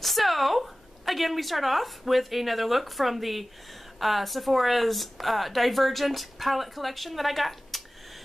So, again, we start off with another look from the uh, Sephora's uh, Divergent palette collection that I got.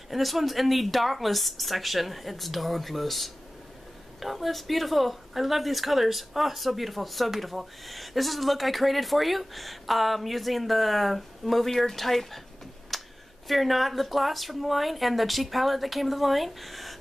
And this one's in the Dauntless section. It's Dauntless. Dauntless, beautiful. I love these colors. Oh, so beautiful, so beautiful. This is the look I created for you um, using the Movier type Fear Not lip gloss from the line and the cheek palette that came with the line.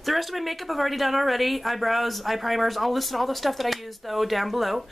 The rest of my makeup I've already done already. Eyebrows, eye primers, I'll list all the stuff that I used though down below.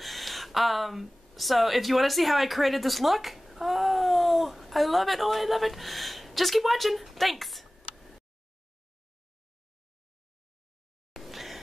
Um, so if you want to see how I created this look, oh, I love it, oh, I love it. Just keep watching. Thanks.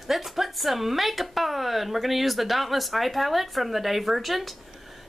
Let's put some makeup on. We're going to use the Dauntless Eye Palette from the Divergent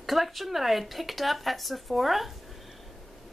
collection that I had picked up at Sephora.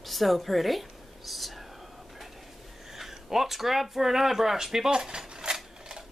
So pretty. So pretty. Let's grab for an eye brush, people.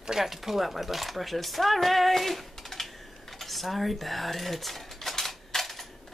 Forgot to pull out my brush brushes. Sorry. Sorry about it.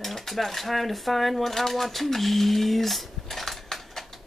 Now it's about time to find one I want to use.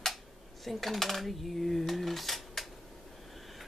I think I'm going to use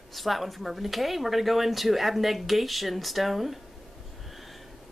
this flat one from Urban Decay. We're going to go into Abnegation Stone.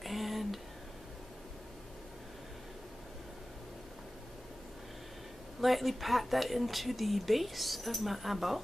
And lightly pat that into the base of my eyeball.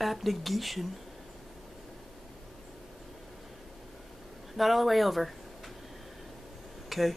Abnegation. Not all the way over. Okay.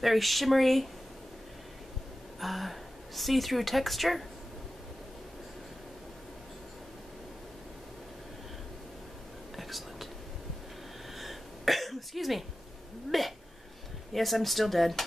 Very shimmery, uh, see-through texture. Excellent. Excuse me. Blech. Yes, I'm still dead.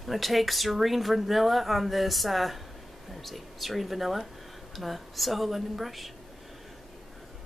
I'm going to take Serene Vanilla on this, uh, let me see, Serene Vanilla on a Soho London brush.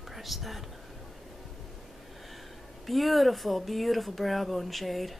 Press that. Beautiful, beautiful brow bone shade.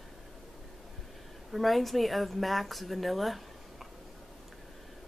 Reminds me of MAC's Vanilla.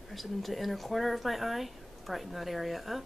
Press it into the inner corner of my eye. Brighten that area up.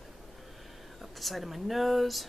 Up the side of my nose.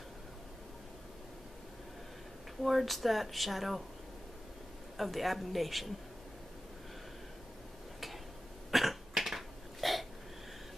Towards that shadow of the abnegation. Okay. I'm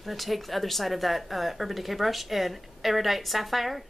going to take the other side of that uh, Urban Decay brush and Erudite Sapphire.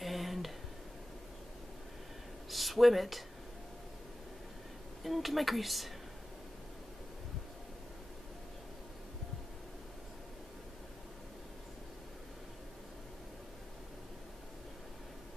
And swim it into my crease.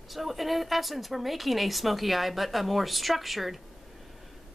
So in essence, we're making a smoky eye, but a more structured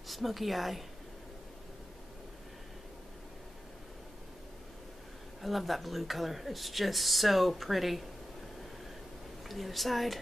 smoky eye. I love that blue color. It's just so pretty. To the other side.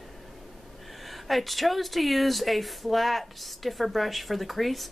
I chose to use a flat, stiffer brush for the crease,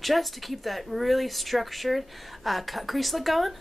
just to keep that really structured uh, cut crease look going.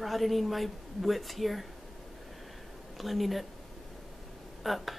Broadening my width here, blending it up.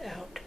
And out.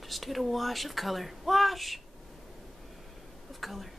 Just get a wash of color. Wash of color.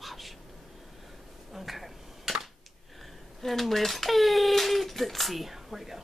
Wash. Okay. And with a, let's see, where we go?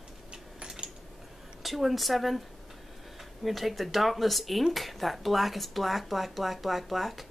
217. I'm going to take the Dauntless ink, that black is black, black, black, black, black,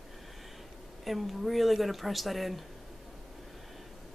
and really going to press that in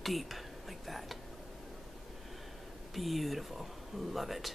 deep, like that. Beautiful. Love it.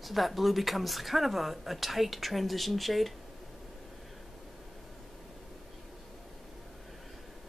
So that blue becomes kind of a, a tight transition shade.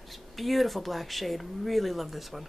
It's beautiful black shade. Really love this one.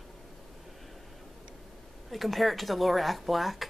I compare it to the Lorac Black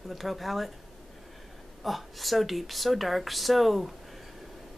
from the Pro Palette. Oh, so deep, so dark, so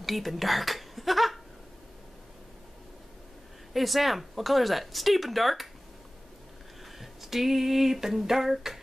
deep and dark. hey Sam, what color is that? It's deep and dark. It's deep and dark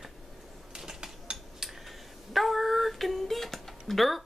dark and deep. Dirt.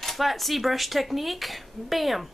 Flat C brush technique. Bam.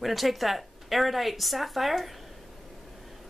We're going to take that Erudite Sapphire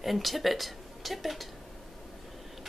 and tip it. Tip it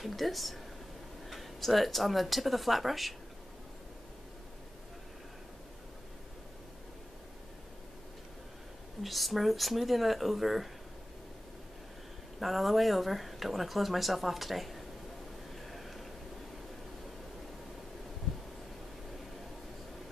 like this. So that's on the tip of the flat brush. And just smoothing that over. Not all the way over. Don't want to close myself off today.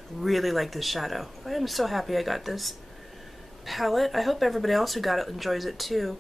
Really like this shadow. I am so happy I got this palette. I hope everybody else who got it enjoys it too.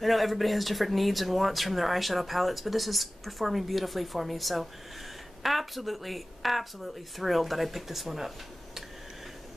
I know everybody has different needs and wants from their eyeshadow palettes, but this is performing beautifully for me, so absolutely, absolutely thrilled that I picked this one up.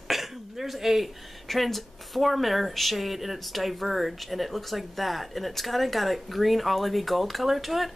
There's a Transformer shade and it's Diverge, and it looks like that, and it's kind of got a green olivey gold color to it.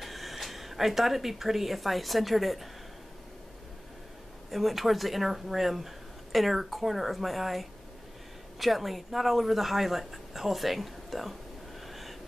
I thought it'd be pretty if I centered it and went towards the inner rim, inner corner of my eye. Gently, not all over the highlight, whole thing, though.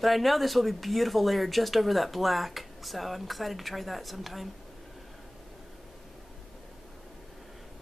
But I know this will be beautiful layered just over that black, so I'm excited to try that sometime.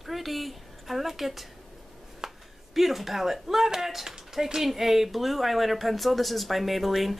Pretty. I like it. Beautiful palette. Love it! Taking a blue eyeliner pencil. This is by Maybelline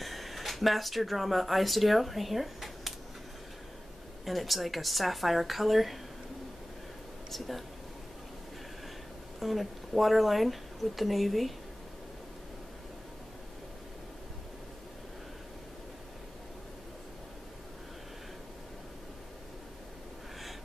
Master Drama Eye Studio right here. And it's like a sapphire color. See that? I'm going to waterline with the navy.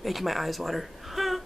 Making my eyes water. Huh.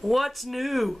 What's new?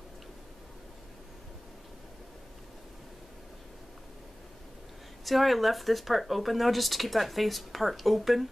See how I left this part open though, just to keep that face part open?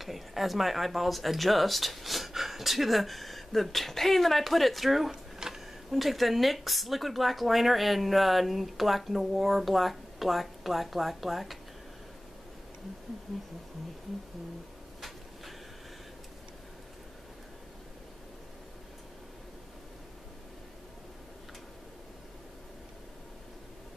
Okay, as my eyeballs adjust to the the pain that I put it through, I'm gonna take the NYX Liquid Black Liner in uh, Black Noir, Black, Black, Black, Black, Black.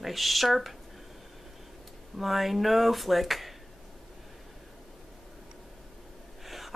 Nice sharp line, no flick.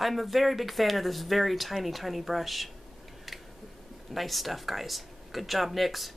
I'm a very big fan of this very tiny, tiny brush. Nice stuff, guys. Good job, NYX.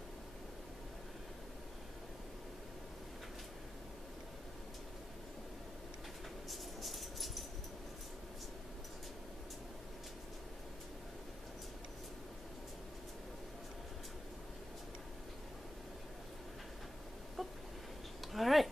Alright,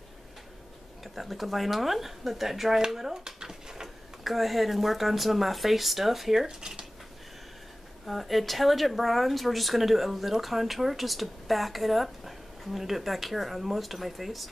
got that liquid line on, let that dry a little go ahead and work on some of my face stuff here. Uh, Intelligent Bronze, we're just going to do a little contour just to back it up. I'm going to do it back here on most of my face.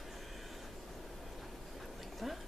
Like that.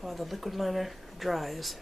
While the liquid liner dries.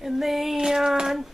And then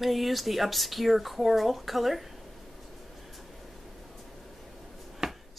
I'm going to use the Obscure Coral color.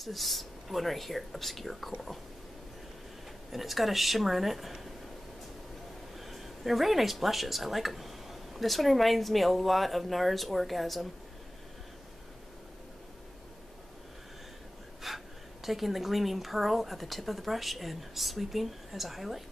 This one right here, Obscure Coral. And it's got a shimmer in it. They're very nice blushes. I like them. This one reminds me a lot of NARS Orgasm. Taking the Gleaming Pearl at the tip of the brush and sweeping as a highlight.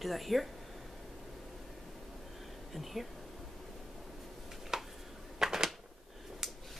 Do that here. And here.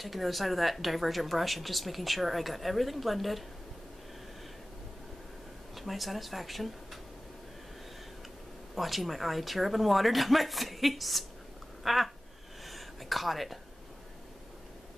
Taking the other side of that divergent brush and just making sure I got everything blended to my satisfaction. Watching my eye tear up and water down my face. ah! I caught it.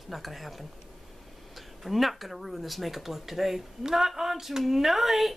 Not gonna happen. We're not gonna ruin this makeup look today. Not on tonight!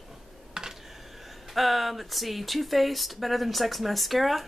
Um, let's see. Too Faced Better Than Sex Mascara.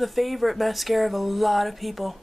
A favorite mascara of a lot of people.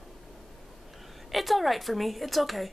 It's alright for me. It's okay.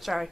Sorry.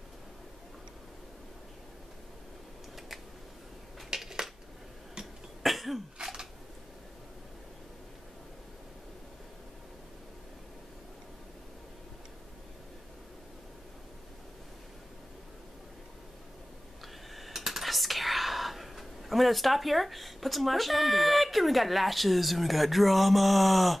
I'm gonna stop here, put some lashes on, back, and we got lashes, and we got drama.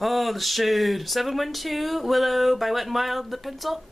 Oh, the shade. 712 Willow by Wet n Wild, the pencil.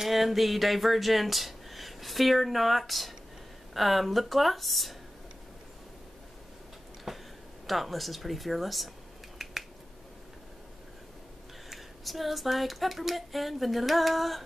and the Divergent Fear Not um, lip gloss. Dauntless is pretty fearless. Smells like peppermint and vanilla.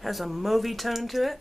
Has a mauvey tone to it.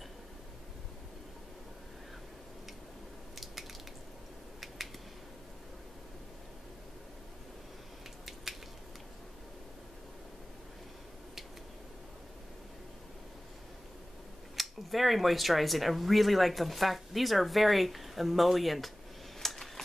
Very moisturizing. I really like the fact these are very emollient.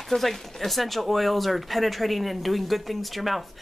Feels like essential oils are penetrating and doing good things to your mouth.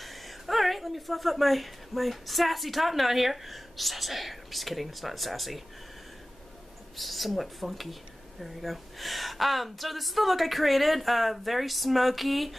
All right, let me fluff up my my sassy top knot here. Sassy. I'm just kidding. It's not sassy. Somewhat funky. There we go. Um, so this is the look I created. Uh, very smoky,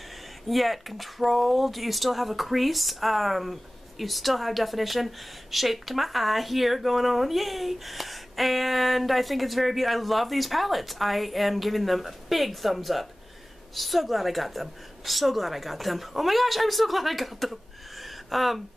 yet controlled. You still have a crease. Um, you still have definition. Shape to my eye here going on. Yay! And I think it's very beautiful. I love these palettes. I am giving them a big thumbs up. So glad I got them. So glad I got them. Oh my gosh, I'm so glad I got them. Um,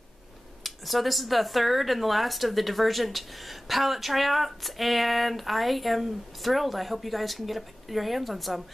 so this is the third and the last of the Divergent palette tryouts, and I am thrilled. I hope you guys can get your hands on some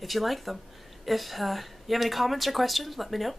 if you like them. If uh, you have any comments or questions, let me know.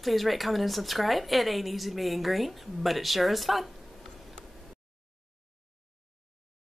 Please rate, comment, and subscribe. It ain't easy being green, but it sure is fun.